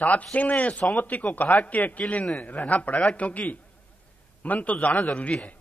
साहब सिंह ने सोमवती को कहा कि अकेले रहना पड़ेगा क्योंकि मन तो जाना ज़रूरी है।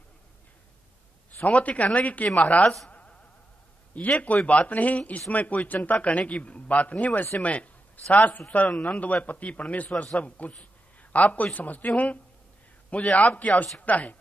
सोमवती कहने लगी कि, महाराज, ये कोई बात नहीं, इसमें कोई चिंता करने की बात नहीं। वैसे मैं सास, ससुर, नंद व पति, परमेश्वर सब कुछ आपको ही समझती हूँ। मुझे आपकी आवश्यकता है।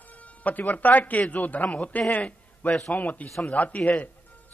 पतिव्रता के जो धर्म होते हैं, वह सोमवती समझाती है।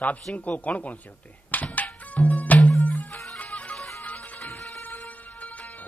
साहब सिंह को कौन कौन से होते हैं?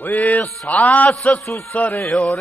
वे सास ससुर और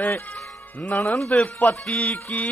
ननंद पति की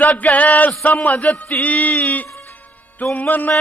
जगह समझती तुमने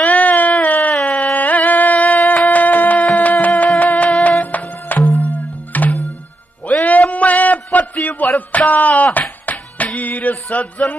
वे मैं पतिव्रता वीर सजन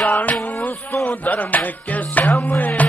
जानू सुधर्म के समय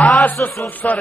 सास ससुर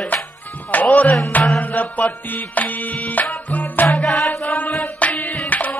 और नंद पति की। जगह पति तो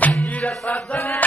धीर सदन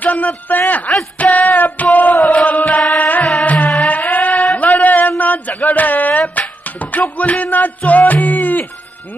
साजन ते हंस के बोले। लड़े ना झगड़े, चुगली ना चोरी,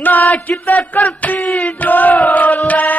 ना किते करती डोले।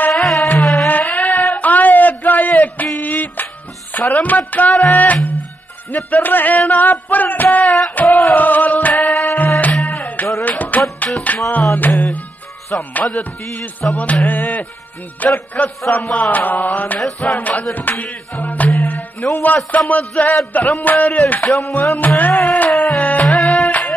आए गए की शर्म करे, नित रहना पर ओले। दरखत समान समझती सबने, दरख समान समझती नुआ समझे धर्म रेशम में।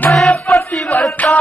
मैं वर्ता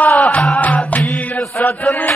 धीर सजने,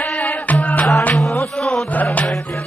जानू सो धर्म के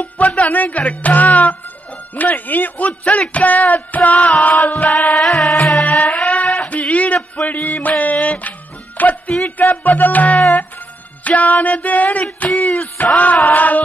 रूप धन घर नहीं उछल के चाल। भीड़ पड़ी में पति के बदले जान देने की साल।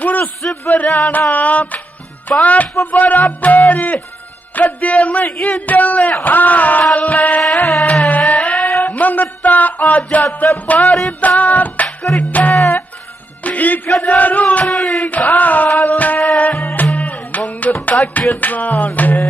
पुरुष बराना, बाप बराबर कदे नहीं दिल हाल। मंगता आ जात बारिदार करके भीख ज़रूरी गाल मंगता के जाने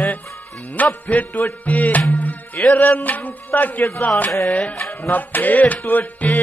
नफे टोटे एरंता के जाने नफे टोटे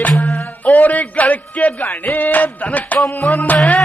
और घर के गाने धन कम में।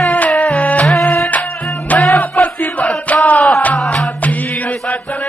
मैं पतिव्रता धीर सजन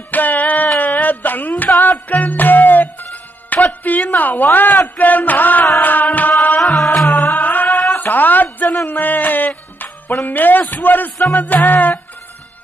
पे धंधा कर ले पति नवा के साजन ने परमेश्वर समझे,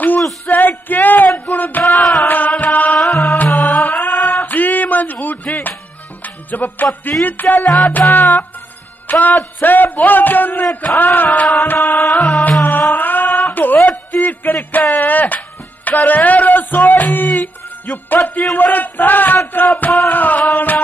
उसे के गुणगाना। जी मज जब पति चला जा, पाछे भोजन खाना। धोती करके करे रसोई यू पतिव्रता का पाना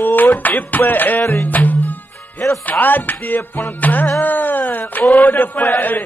ओट पैर फिर साध्य पण ओट पैर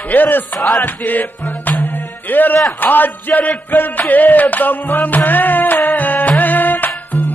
फिर साध्य फिर हाजर कर दे दम में।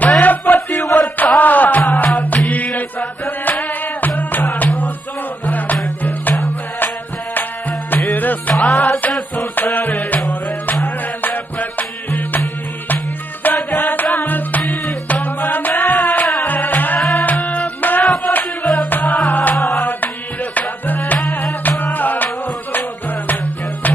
मैं पतिव्रता वीर सतरे प्राणों सो धर्म के समय फिर सास ससुर।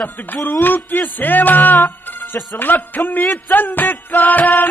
सतगुरु की सेवा शिष लक्ष्मी चंद कारण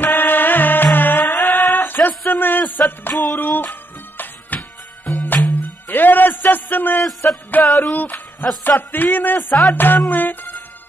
में। में सतगुरु, एर में सतगुरु सतीन साधन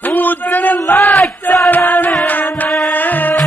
पूजन लाग चरण में।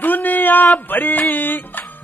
दुनिया बड़ी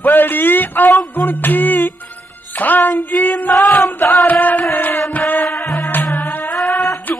बड़ी अवगुण की सांगी नाम धारण में।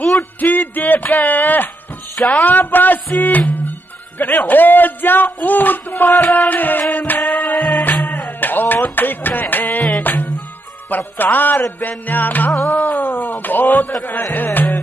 झूठी देके शाबाशी। गड़े हो जा ऊत मरण में। बहुत कहे, प्रचार बेन्याना, बहुत कहे,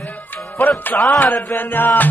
प्रचार बेन्या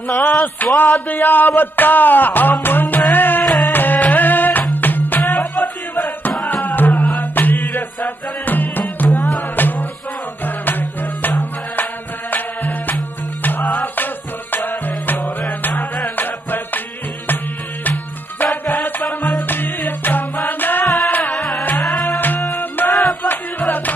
ना स्वाद आवता हमने।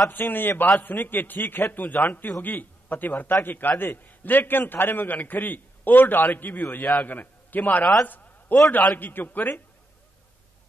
साहब सिंह ने ये बात सुनी कि ठीक है, तू जानती होगी पतिभरता की कादे लेकिन थारे में गनखरी और डाल की भी हो जाया करें कि महाराज, और डाल की क्यों करे?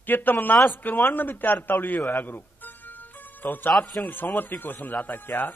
कि तुम नाश करवान में भी तैयार तावड़ी होया करो। तो चाप सिंह सोमती को समझाता क्या?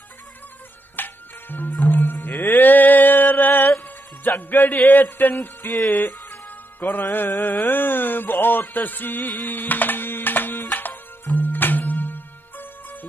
जगड़े टंटे कर बहुत सी।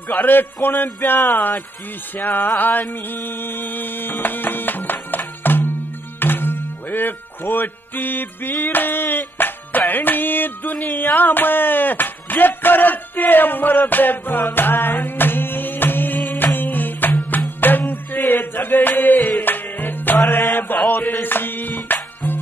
घरे कोण ब्याकी श्यामी? वे खोटी बीरे गहनी दुनिया में ये करते मर्द भलानी डंटे झगड़े करे बहुत सी।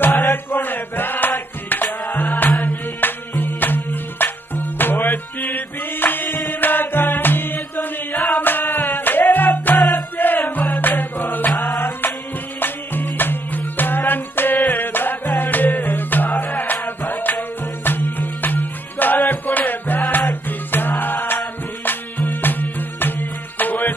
कर कुण बाकी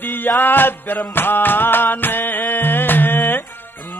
दिया ब्रह्मा ने।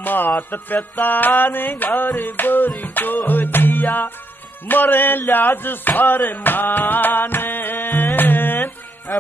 मात पिता ने घर बोरी को दिया, मरे लाज सर माने।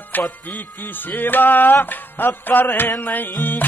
पति की सेवा करे नहीं,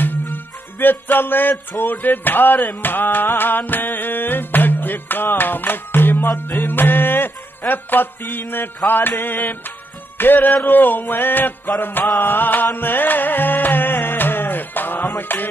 वे चले छोड़ धार माने। काम के मध्य में पति ने खा ले फिर रोवे करमान। काम के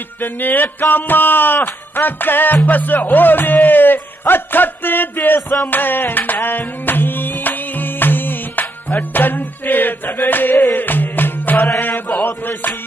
इतने कमा के बस होवे, अछत दे समय नैनी। डंटे झगड़े करें बहुत सी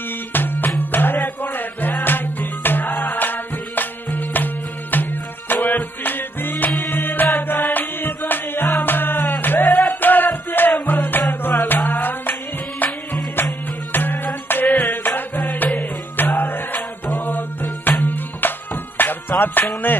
साहब सिंह ने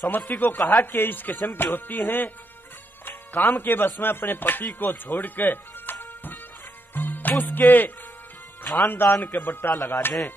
समति को कहा कि इस किस्म की होती हैं। काम के बस में अपने पति को छोड़ के उसके खानदान के बट्टा लगा दें।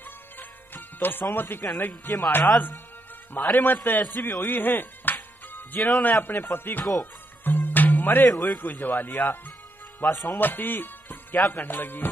तो सोमवती कहने लगी कि महाराज हमारे में तो ऐसी भी हुई हैं, जिन्होंने अपने पति को मरे हुए को जवा लिया। वह सोमवती क्या कहने लगी?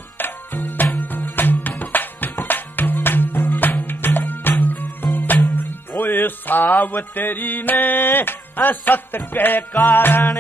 सावतरी ने असत के कारण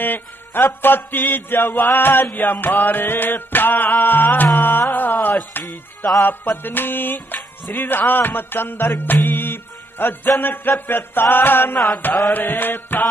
पति जवालिया मारे ता सीता पत्नी, श्री रामचंद्र की जनक पिता न धरे ता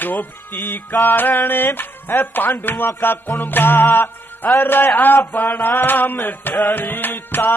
द्रौपदी कारण पांडुआ का कुणबा रया बड़ा में ठहरीता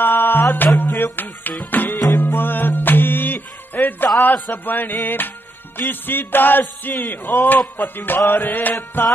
देखे उसके पति दास बने, इसी दासी ओ पतिवारे ता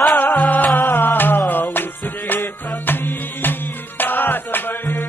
उसके दास बने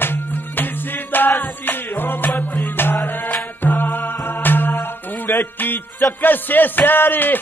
किसी दासी हो पति था उड़े की चक से सारे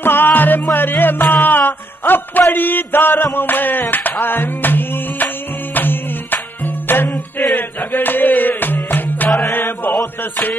मार मरे ना अपड़ी धर्म में खामी जनते झगड़े करे बहुत से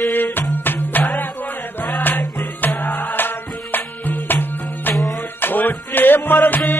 मर्दे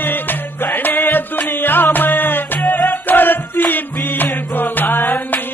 गणे दुनिया में करती भी गुलामी।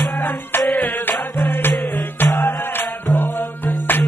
करते झगड़े करे बहुत सी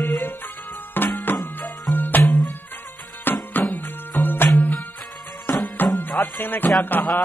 साहब सिंह ने क्या कहा?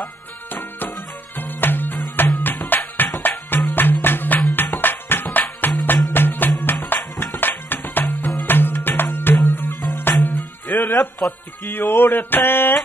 फिर पति की ओढ़ते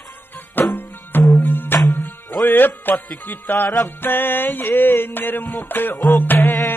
ओए पति की तरफ़ से ये निर्मुख हो गए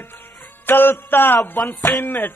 चलता बंसी में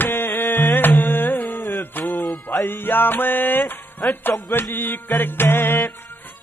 दे दो भैया में चुगली करके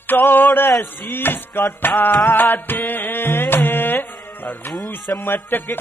चौड़े शीश कटा दे रूस मटक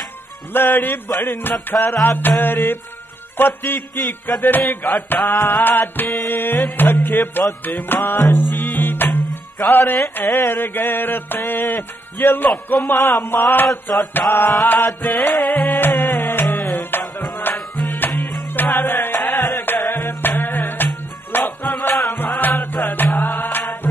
लड़ी बड़ी नखरा करे। पति की कदरे घटा दे धखे बदमाशी। करे एर गैरते ये लोकमा मार चटा दे।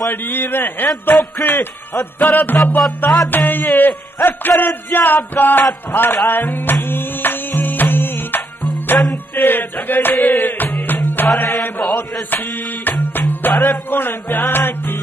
पड़ी रहे दुख दर्द बता दे ये कर्जा का थारानी। घंटे झगड़े करे बहुत सी कर कुण ब्याह की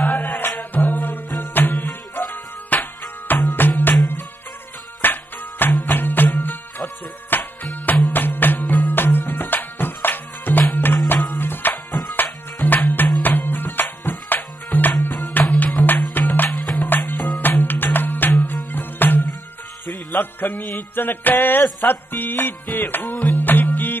लक्ष्मी चन के सती देहूति की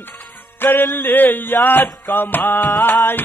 कर ले याद कमाई।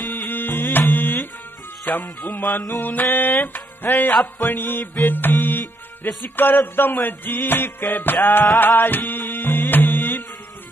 शंभु मनु ने है अपनी बेटी, ऋषि कर दम जी के ब्याई।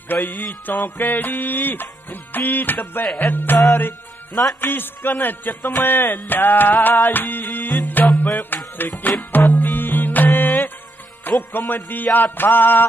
गई चौकेड़ी बीत बेहतर, ना इश्क न चित में लाई जब उसके पति ने हुक्म दिया था,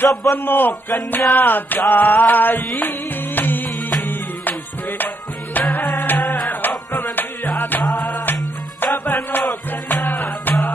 जब नो कन्या जाई। उसके हुक्म दिया था, जब नौकरिया था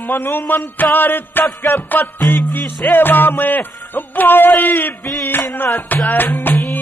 मनु मंतार तक पति की सेवा में बोई भी न चनी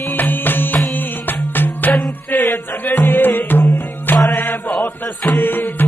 जनते झगड़े करे बहुत से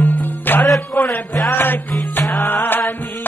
कौन ब्याह की जानी?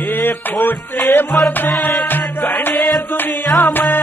ये खोटे मरते गणे दुनिया में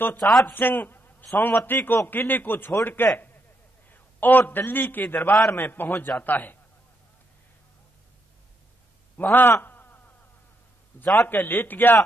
तो चाप सिंह, सोमवती को किले को छोड़कर और दिल्ली के दरबार में पहुँच जाता है। वहाँ जाकर लेट गया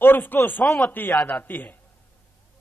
और उसको सोमवती याद आती है।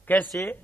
कैसे?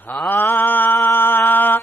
हाँ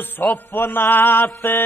सपनाते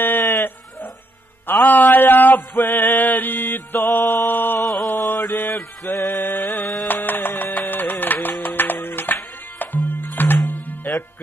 आया पेरी दौड़ के। एक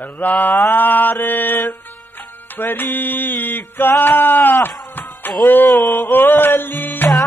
रारे परी का ओ लिया।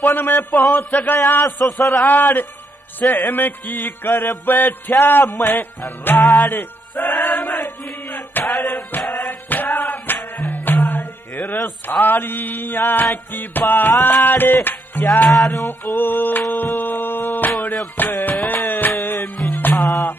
फिर में पहुँच गया ससुराल। से में की कर बैठा मैं राड़। सहम की कर बैठा मैं फिर साड़ियाँ की बाड़ चारों ओर पे मीठा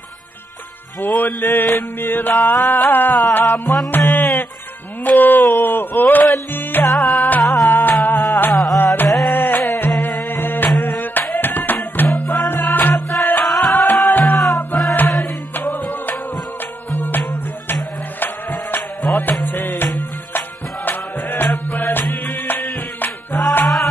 बोले मेरा मन मोलिया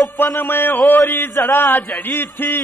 सोपन में होरी जड़ा जड़ी थी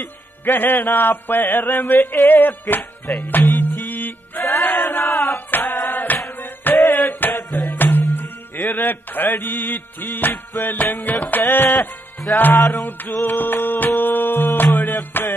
गहना पैर में एक दही थी। तेरा पैर में एक दही खड़ी थी पलंग के चारों जोड़ के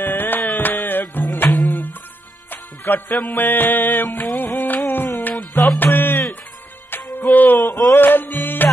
घूम। गट में मुँह दब को लिया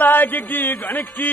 लागगी गण की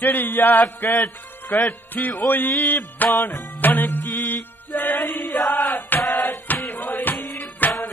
चिड़िया कट कट्ठी हुई बन बन की चढ़िया कैसी हुई बन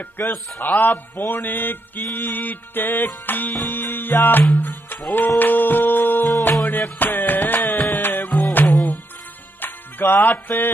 एक साबुन की टेकिया फोड़ के वो गाते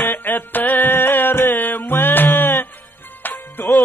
तेरे में दो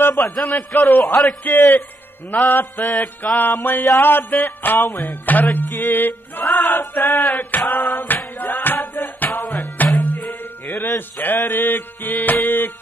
चंद भजन करो हर के। नात काम याद आवे घर के। नात काम याद आवे करके फिर शहर के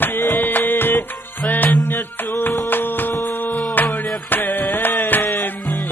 के सैन्य चोड़ पे मी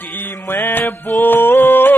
दी मैं बोरेला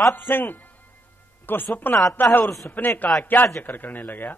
प्रताप सिंह को सपना आता है और सपने का क्या ज़िक्र करने लगा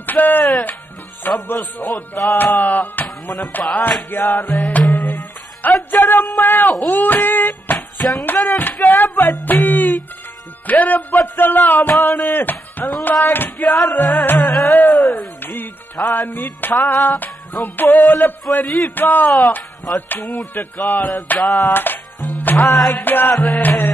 What's up?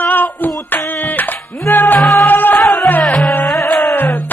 ऊ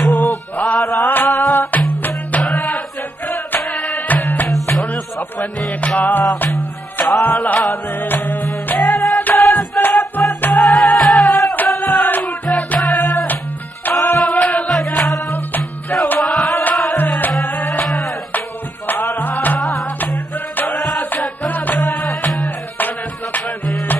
गुबारा सुण सपने खां साल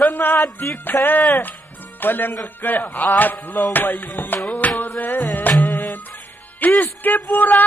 ना दिखे, पलंग के हाथ लवैयो रे। इसके बुरा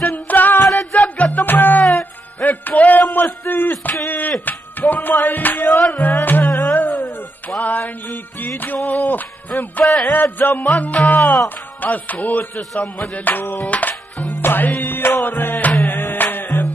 जंजाल जगत में कोई मस्ती इसकी कमाइयो रे। पानी की जो बह जमाना सोच समझ लो, भाइयों रे।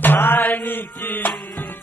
पानी की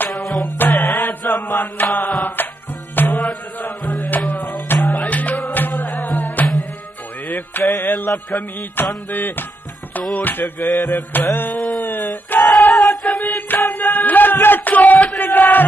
जो बह जमाना लक्ष्मी चंद चोट गैर लगे चोट गैर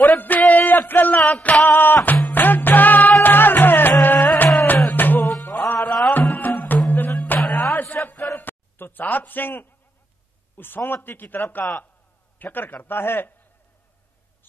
और बेअकला का तो चाप सिंह उस सोमवती की तरफ़ का फ़िक्र करता है।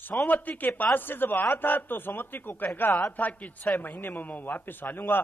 सोमवती के पास से जब आया था तो सोमवती को कह रहा था कि छह महीने में मैं वापस आ लूँगा।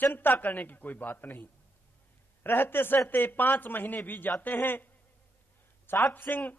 चिंता करने की कोई बात नहीं। रहते सहते पाँच महीने बीत जाते हैं। चाप सिंह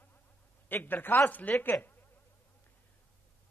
एक दरखास्त लेके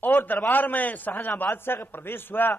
और दरबार में शाहजहां बादशाह का प्रवेश हुआ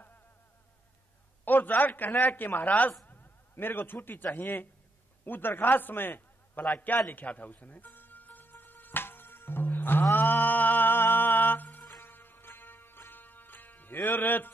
और जाकर कहना कि महाराज, मेरे को छुट्टी चाहिए। उस दरखास्त में भला क्या लिखा था उसने?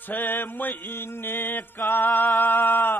छः महीने का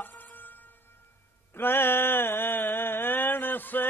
प्रण से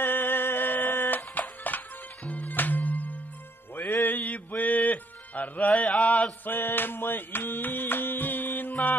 बे रया से महीना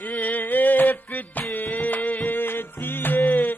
एक दे दिए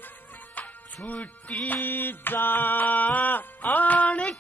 छुट्टी जा की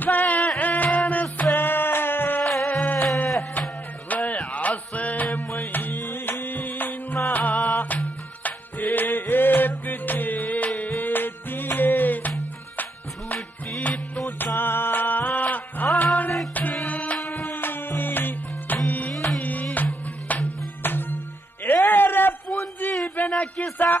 sa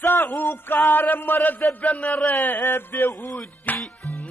sahukar maradabana rabbe hudi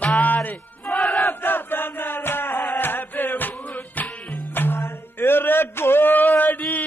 mare maradabana rabbe hudi mare ere godi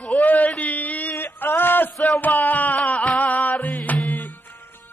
godi aswari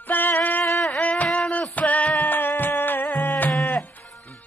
tan se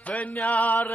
banyar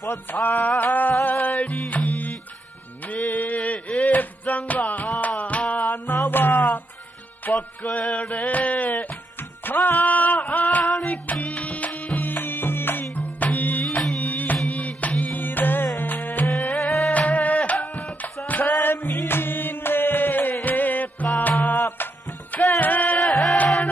pachadi नवा पकड़े ख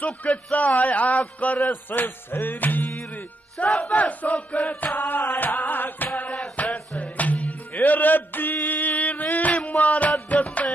सब सुख चाया कर से शरीर सब सुख छाया कर ससुरी ए रे वीर मरद से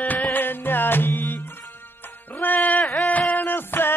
न्यारी रैन से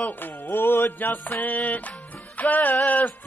ओ ओ जैसे कष्ट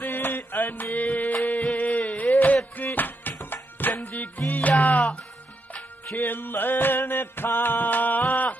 अनेक जिंदगिया खेलन खान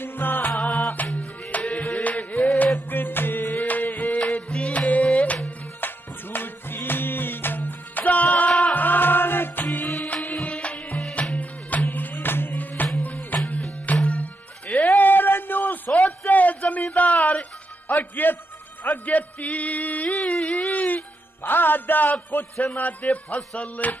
फादा कुछ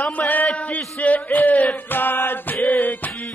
समय किसे एका दे की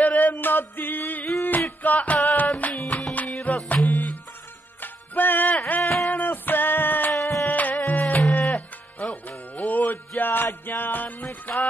एरे नदी का अमीर सी पैन से। ओ जा ज्ञान का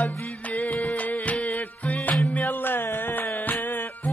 अविवेक मिले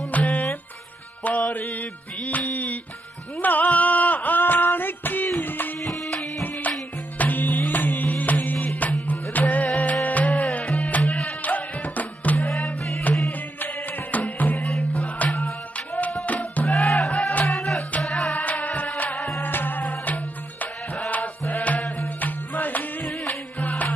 उन्हें पर भी नान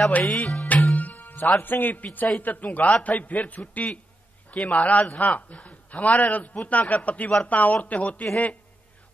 बोला भाई, साहब सिंह पीछे ही तो तू गा था फिर छुट्टी कि महाराज हाँ। हमारे राजपूता का पतिवर्ता औरतें होती हैं,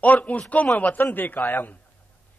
और उसको मैं वचन दे के आया हूँ।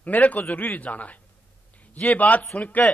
मेरे को ज़रूरी जाना है। ये बात सुनकर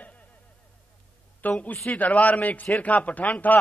तो उसी दरबार में एक शेर खां पठान था।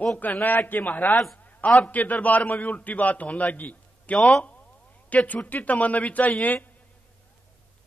वो कहना है कि महाराज, आपके दरबार में भी उल्टी बात होने लगी। क्यों? कि छुट्टी तो मन भी चाहिए।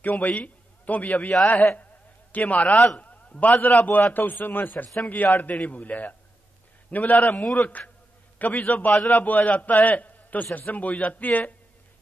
क्यों भाई? तो भी अभी आया है कि महाराज बाजरा बोया था, उस समय सरसम की आड़ देनी भूल आया। निबला रहा मूर्ख, कभी जब बाजरा बोया जाता है तो सरसम बोई जाती है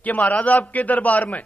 कि महाराज आपके दरबार में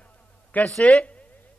कैसे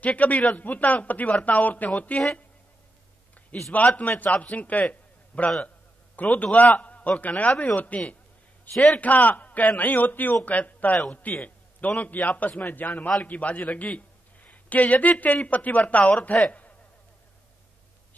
कि कभी रजपूता पतिवर्ता औरतें होती हैं? इस बात में चाप सिंह के बड़ा क्रोध हुआ और कनगा भी होती हैं। शेर खां कह नहीं होती, वो कहता है होती है। दोनों की आपस में जान माल की बाजी लगी कि यदि तेरी पतिवर्ता औरत है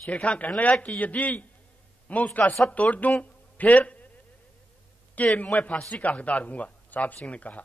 शेर खां कहने लगा कि यदि मैं उसका सब तोड़ दूँ, फिर कि मैं फांसी का हकदार हूँगा साहब सिंह ने कहा।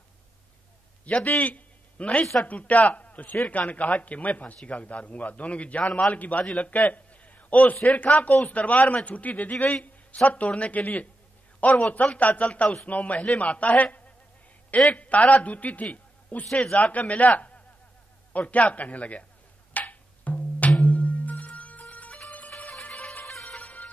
यदि नहीं सर टूटा तो शेर खां ने कहा कि मैं फांसी का हकदार हूँगा दोनों की जान माल की बाजी लग गए और शेर खां को उस दरबार में छुट्टी दे दी गई सत तोड़ने के लिए। और वो चलता चलता उस नौ महले में आता है। एक तारा दूती थी उससे जाकर मिला और क्या कहने लगे?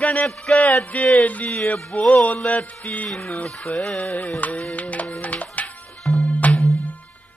गण के दे लिए बोल तीन से।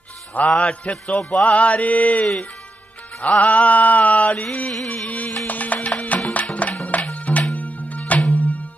साठ चौबारे आली।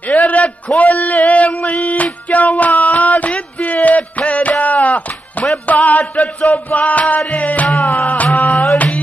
एर खोले मई क्यवाड़ देख रहा मैं बाट चौबारे आली।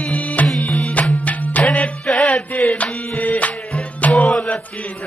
गण कह दे लिए बोल तीन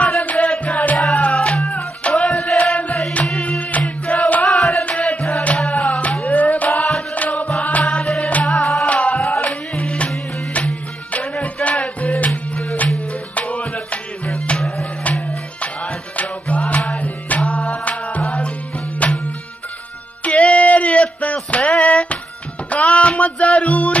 काम ज़रूरी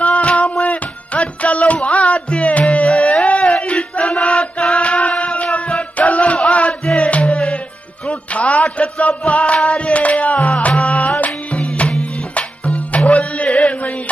काम चलवा दे इतना काम चलवा दे तू ठाठ चबारे आरी बोले नहीं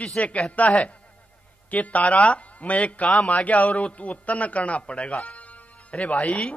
उस से कहता है कि तारा, मैं एक काम आ गया और तन करना पड़ेगा। अरे भाई,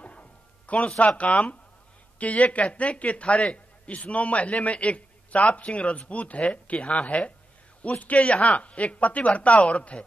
कौन सा काम? कि ये कहते हैं कि थारे इस नौ महले में एक चाप सिंह राजपूत है, कि हाँ है, उसके यहाँ एक पतिभरता औरत है,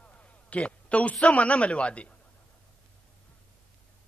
कि तो उससे मना मिलवा दे।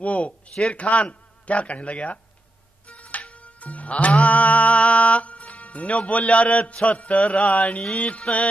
वो शेर खान क्या कहने लगा हाँ? न्यो बोल्या रे छतराणी ते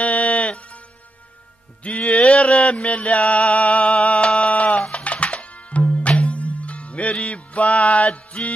दिए रे मिल्या मेरी बाजी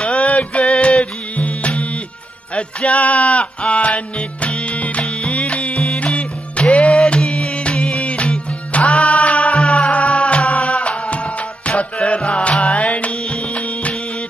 लगरी जान की री री री ए री री री हाँ छतराणी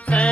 ते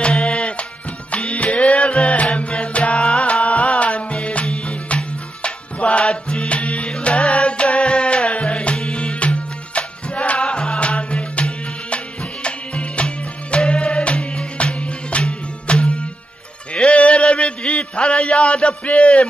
याद प्रेम,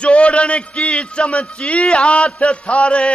जोड़न की चमची हाथ थारे,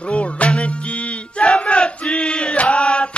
रोड़न की चमची हाथ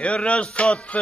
हेर सत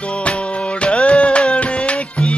तोड़न की,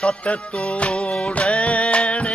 सत तोड़न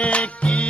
की,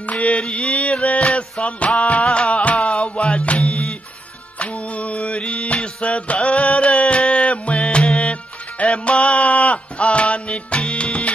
मेरी रे सलावादी पूरी सदर में माँ आन की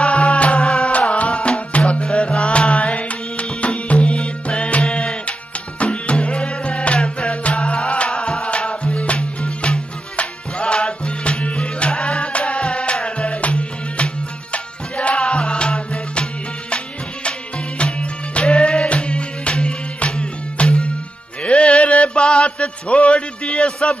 छोड़ दिए सब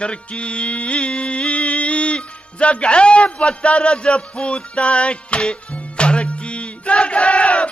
डर की। जगह बतरज पूता के घर की। जगह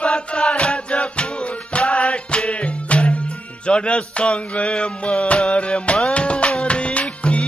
रजपूता के जड़ संग मर मर की।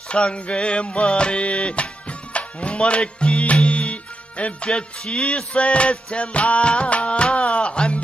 संग मरे मर की। बेछी से चला हम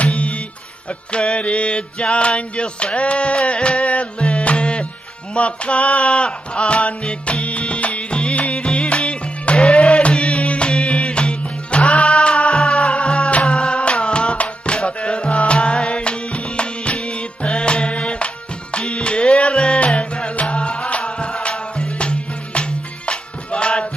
करे जांग से ले मकान की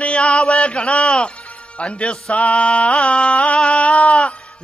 सुनी आवे घना अंदेसा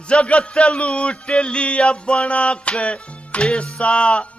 जगत लूट लिया बना के पैसा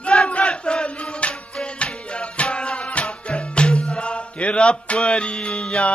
जगत लूट लिया बड़ा कैसा। तेरा परिया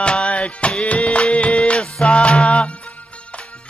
के सा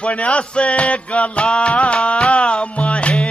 बन्या से गला माहे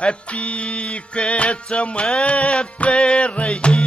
पी के चमक रही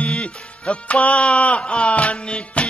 पान की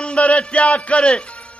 चंद्र क्या करे।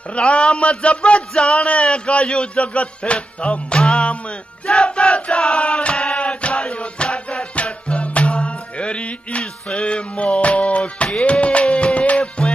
राम जब जाने गायु जगत तमाम। जब जाने गायो जगत तमाम। तेरी इस मौके पे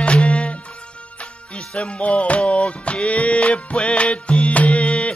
इस मौके पे दिए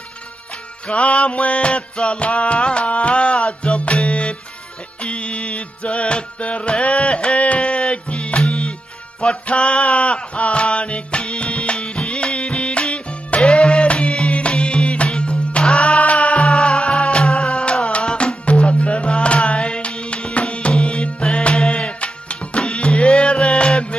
काम चला जब इज़्ज़त रहेगी पठान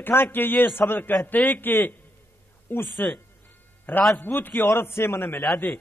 खां के ये शब्द कहते कि उस राजपूत की औरत से मन मिला दे।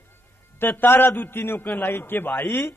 तो तारा दूती ने कहने लगे कि भाई,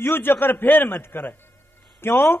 यू जकर फेर मत करे। क्यों?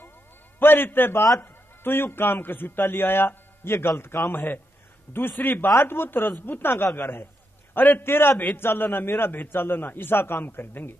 पर इतने बात तो यू काम का सूता ले आया, ये गलत काम है। दूसरी बात, वो तो राजपूतना का घर है। अरे, तेरा भेद चालना मेरा भेद चालना ऐसा काम कर देंगे।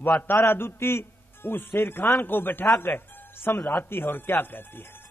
वह तारा दूती उस शेर खान को बैठा कर समझाती है और क्या कहती है।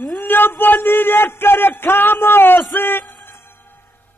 कर खामोश।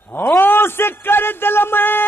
होश कर दिल में।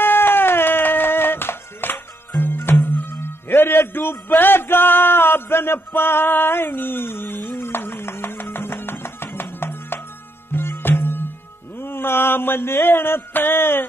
डूबेगा बन पानी। नाम लेन ते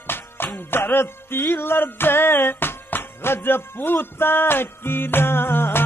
धरती लड़ते रजपूता की रानी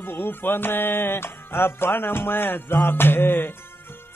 नाउस भूपने अपन में जाके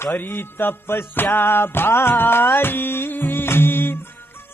करी तपस्या भारी।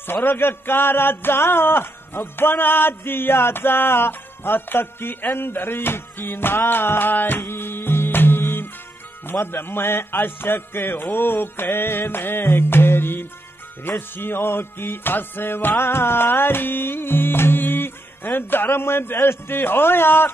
स्वर्ग का राजा बना दिया जा तक की की नारी मद में अशक हो के मैं करी, ऋषियों की असवारी। धर्म भ्रष्ट होया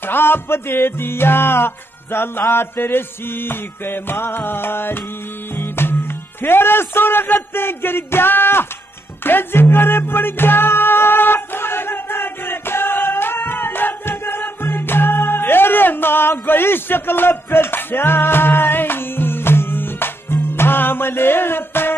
श्राप दे दिया जलात तेरे सीख मारी। फिर स्वर्गत गिर गया के ज़िक्र पड़ गया। तेरे ना गई शक्ल पे नाम लेने पे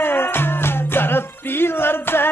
धरती लड़ते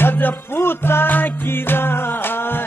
रजपूता की रानी।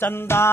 चंदा,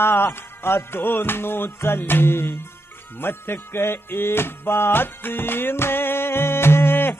दोनों चले। मत के एक बात में,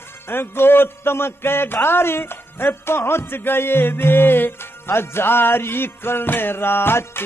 गौतम के गाड़ी पहुँच गए वे अजारी करने रात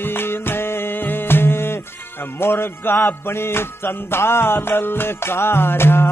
में। मुर्गा बने चंदा ललकारा,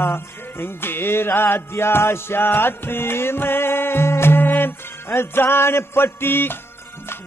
घेरा दिया शाती में। जान पट्टी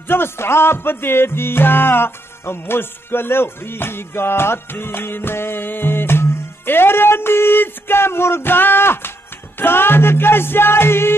जब साप दे दिया मुश्किल हुई गाती ने। एरे नीच के मुर्गा चाँद के शाही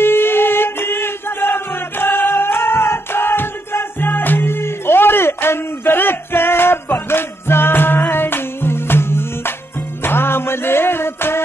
और अंदर के बगजानी नाम लेते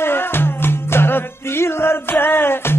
लड़ते।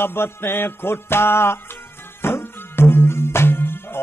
सब ते खोटा।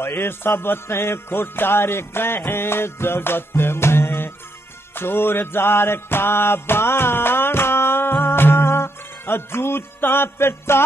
ये सब ते खोटा रे कहे जगत में, चोर जार का बाणा। जूता पिता,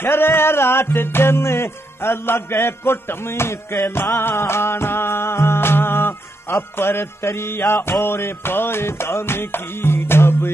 खरे रात दिन लगे कुटमी के लाना। अपर तरिया और पर दम की डब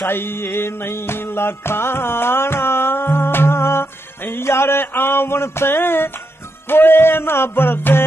चाहिए नहीं लखाना यार आवन ते कोई ना बरदे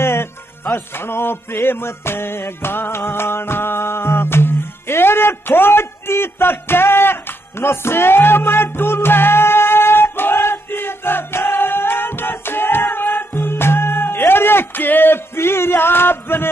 असणो प्रेम ते गाना एरे खोटी तके नशे में टूले एरे के पीरा बन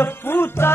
रजपूता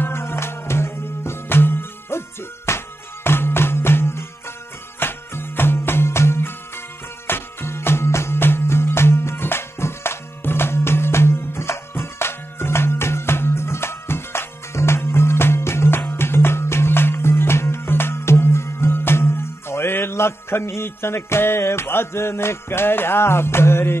लक्ष्मी के वज़न करया करे।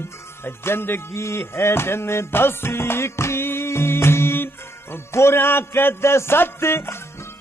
ज़िंदगी है दिन दसी की। बुरा के दसत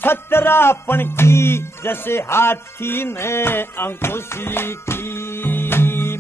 छतरापन की। जैसे हाथी ने अंकुशी की।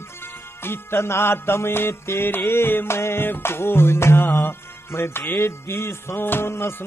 इतना दमे तेरे में गोना मैं बेदी सो नस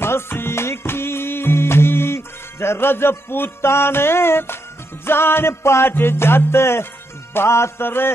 की। रज पूता ने जान पाट जात बात रे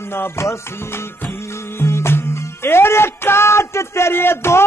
न बसी की। एरे काट तेरे दो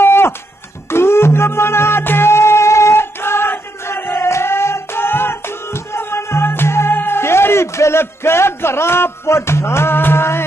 टूक मना दे। काट तेरे को चूक बना दे। तेरी बिलक गरा पठाई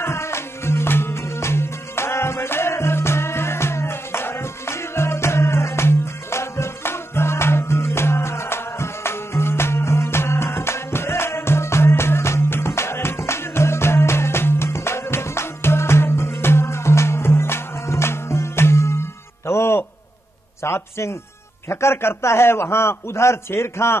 साप सिंह फिकर करता है, वहाँ उधर शेर खां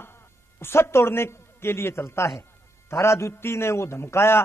सत तोड़ने के लिए चलता है। तारादूती ने वो धमकाया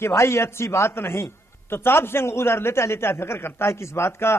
कि भाई अच्छी बात नहीं। तो चाप सिंह उधर लेता लेता फ़िक्र करता है किस बात का?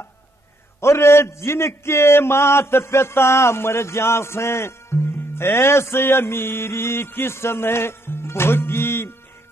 और जिनके मात पिता मर जा से ऐसे अमीरी किसने भोगी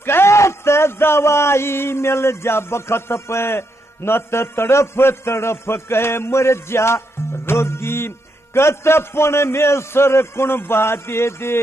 कहते दवाई मिल जा बखत पे? न त तड़फ तड़फ कह मर जा रोगी। कत पण में सर कुण बा दे। दे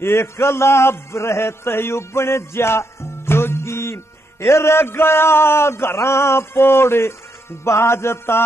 एक लाभ रहत बन जा जोगी एर गया घरा पोड़े बाजता।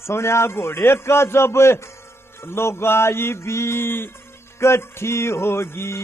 सुना घोड़े का जब लोगाई भी कट्ठी होगी।